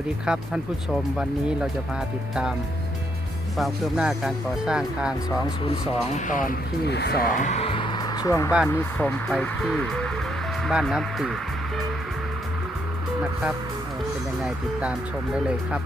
สวัสดีครับท่านผู้ชมวันนี้เราจะมาติดตามความคืบหน้าการก่อสร้างทาง 202 ตอนที่ 2 ช่วงบ้านนิคมไปที่บ้านน้ำตีนะครับเเป็นยังไงติดตามชมได้เลยครับ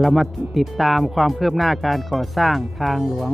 เรามาติดตามความคืบหน้าการก่อสร้างทางหลวง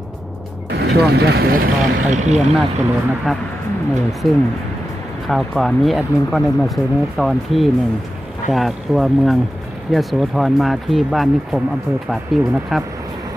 202 ช่วงยะโสธรไปที่อำนาจเจริญนะครับ เออซึ่งข่าวก่อนนี้แอดมินก็ได้มาเสนอตอนที่หนึ่งจากตัวเมืองยะโสธรมาที่บ้านนิคมอำเภอป่าติ้วนะครับ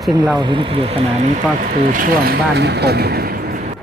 ซึ่งเราเห็นอยู่ขณะนี้ก็คือช่วงบ้านนิคม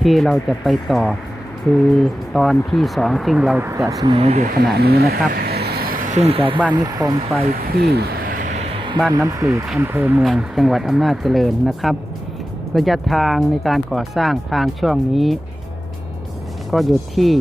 ที่เราจะไปต่อคือตอนที่สองซึ่งเราจะเสนออยู่ขณะนี้นะครับ ซึ่งจากบ้านนิคมไปที่บ้านน้ำปลีกอำเภอเมืองจังหวัดอำนาจเจริญนะครับ ระยะทางในการก่อสร้างทางช่วงนี้ ก็อยู่ที่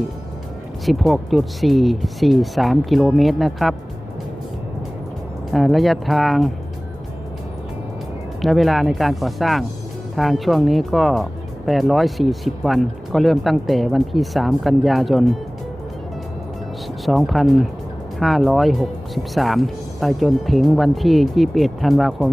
16.443 กิโลเมตรนะครับอ่าระยะทาง และเวลาในการก่อสร้างทางช่วงนี้ก็ 840 วัน ก็เริ่มตั้งแต่วันที่ 3 กันยายน 2563 ไปจนถึงวันที่ 21 ธันวาคม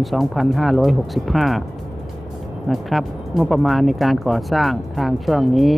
2565 นะครับ งบประมาณในการก่อสร้างทางช่วงนี้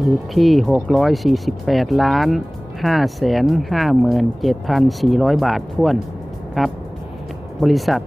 อยู่ที่ 648 ล้าน5แสน57,400 บาทท้วนครับ บริษัท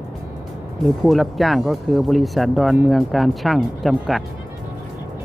หรือผู้รับจ้างก็คือบริษัทดอนเมืองการช่างจำกัด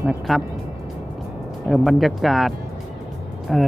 นะครับบรรยากาศ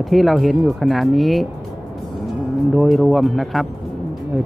ที่เราเห็นอยู่ขณะนี้โดยรวมนะครับ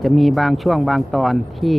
จะมีบางช่วงบางตอนที่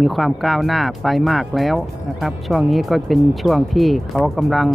มีความก้าวหน้าไปมากแล้วนะครับ ช่วงนี้ก็เป็นช่วงที่เขากำลัง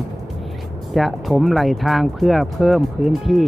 จะถมไหลทางเพื่อเพิ่มพื้นที่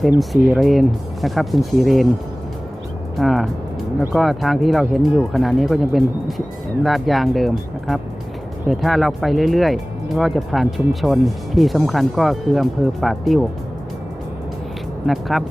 เป็นสีเลนนะครับเป็นสีเลนอ่าแล้วก็ทางที่เราเห็นอยู่ขณะนี้ก็ยังเป็นลาดยางเดิมนะครับแต่ถ้าเราไปเรื่อยๆ ก็จะผ่านชุมชนที่สำคัญก็คืออำเภอป่าติ้วนะครับ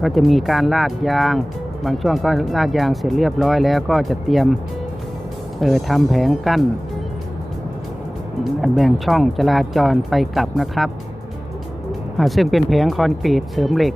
ก็จะมีการลาดยาง บางช่วงก็ลาดยางเสร็จเรียบร้อยแล้วก็จะเตรียมเออทำแผงกั้น แบ่งช่องจราจรไปกลับนะครับ ซึ่งเป็นแผงคอนกรีตเสริมเหล็ก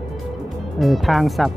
ทางสับ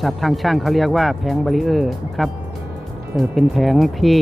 สับทางช่างเขาเรียกว่าแผงบาริเออร์นะครับเเป็นแผงที่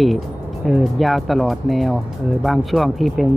ยาวตลอดแนวบางช่วงที่เป็น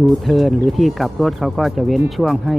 ยูเทิร์นหรือที่กลับรถเขาก็จะเว้นช่วงให้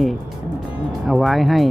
เอาไว้ให้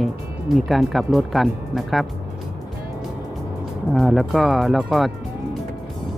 มีการกลับรถกันนะครับแล้วก็แล้วก็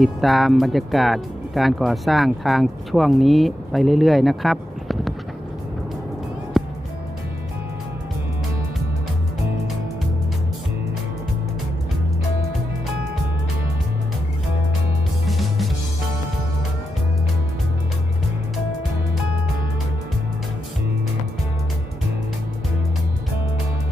ติดตามบรรยากาศ การก่อสร้างทางช่วงนี้ไปเรื่อย ๆ นะครับ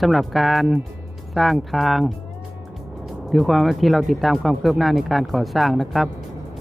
สำหรับการสร้างทาง หรือความที่เราติดตามความคืบหน้าในการก่อสร้างนะครับ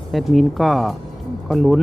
แอดมินก็ก็ลุ้น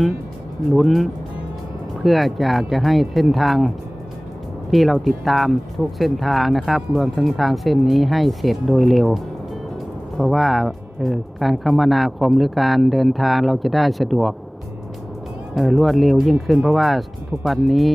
ลุ้น เพื่ออยากจะให้เส้นทางที่เราติดตามทุกเส้นทางนะครับ รวมทั้งทางเส้นนี้ให้เสร็จโดยเร็ว เพราะว่าออการคมนาคมหรือการเดินทางเราจะได้สะดวกรวดเร็วยิ่งขึ้น เพราะว่าทุกวันนี้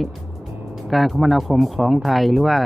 การคมนาคมของไทยหรือว่า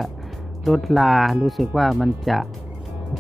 รถลารู้สึกว่ามันจะ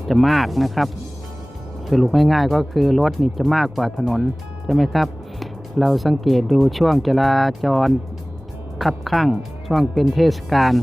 จะมากนะครับ สรุปง่ายๆก็คือรถนี่จะมากกว่าถนนใช่ไหมครับ เราสังเกตดูช่วงจราจรคับข้างช่วงเป็นเทศกาล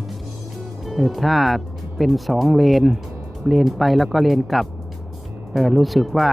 เออถ้าเป็นสองเลน เลนไปแล้วก็เลนกลับรู้สึกว่า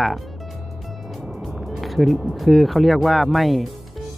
คือคือเขาเรียกว่าไม่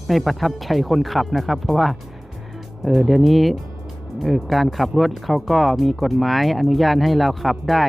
ไม่ประทับใจคนขับนะครับ เพราะว่าเเดี๋ยวนี้ การขับรถเขาก็มีกฎหมายอนุญาตให้เราขับได้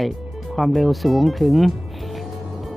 ความเร็วสูงถึง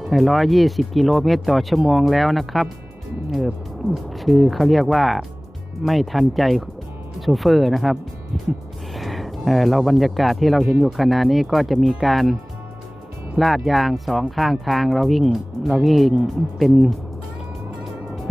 120 กิโลเมตรต่อชั่วโมงแล้วนะครับคือเขาเรียกว่าไม่ทันใจโชเฟอร์นะครับเเราบรรยากาศที่เราเห็นอยู่ขณะนี้ก็จะมีการลาดยางสองข้างทางเราวิ่งเราวิ่งเป็น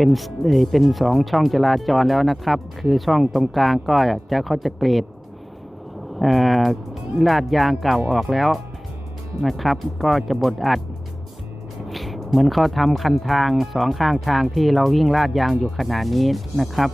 เป็นเอ่อเป็นสองช่องจราจรแล้วนะครับ คือช่องตรงกลางก็จะเขาจะเกรดลาดยางเก่าออกแล้วนะครับ ก็จะบดอัด เหมือนเขาทำคันทางสองข้างทางที่เราวิ่งลาดยางอยู่ขณะนี้นะครับ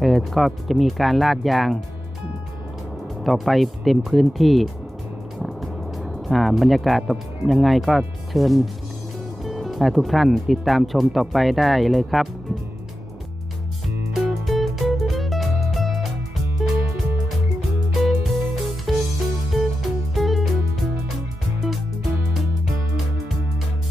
เออก็จะมีการลาดยาง ต่อไปเต็มพื้นที่อ่าบรรยากาศต่อยังไงก็เชิญ ทุกท่านติดตามชมต่อไปได้เลยครับ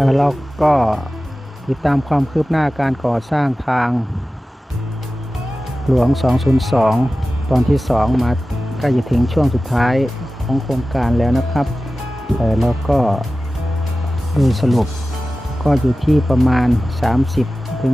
เอ่อเราก็ติดตามความคืบหน้าการก่อสร้างทาง หลวง 202 ตอนที่ 2 มาใกล้จะถึงช่วงสุดท้ายของโครงการแล้วนะครับแล้วก็โดยสรุปก็อยู่ที่ประมาณ 30-40%ถึ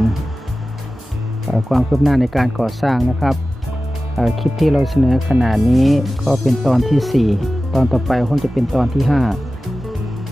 งความคืบหน้าในการก่อสร้างนะครับคลิปที่เราเสนอขนาดนี้ก็เป็นตอนทีสี่4 ตอนต่อไปคงจะเป็นตอนที่ 5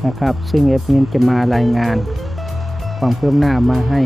นะครับ ซึ่งเอฟมินจะมารายงาน ความคืบหน้ามาให้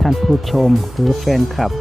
ท่านผู้ชมหรือแฟนคลับ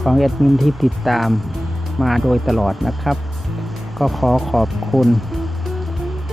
ของแอดมินที่ติดตามมาโดยตลอดนะครับ ก็ขอขอบคุณ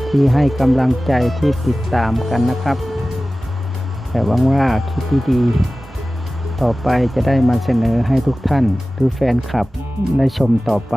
ที่ให้กำลังใจที่ติดตามกันนะครับ แต่หวังว่าคลิปดีๆต่อไปจะได้มาเสนอให้ทุกท่านหรือแฟนคลับได้ชมต่อไป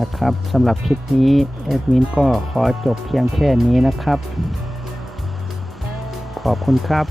นะครับสำหรับคลิปนี้แอดมินก็ขอจบเพียงแค่นี้นะครับ ขอบคุณครับ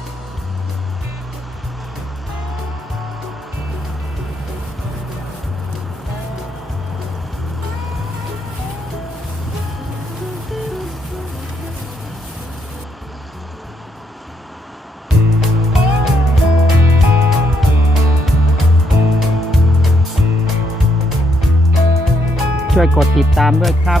กดติดตามด้วยครับ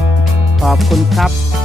ขอบคุณครับ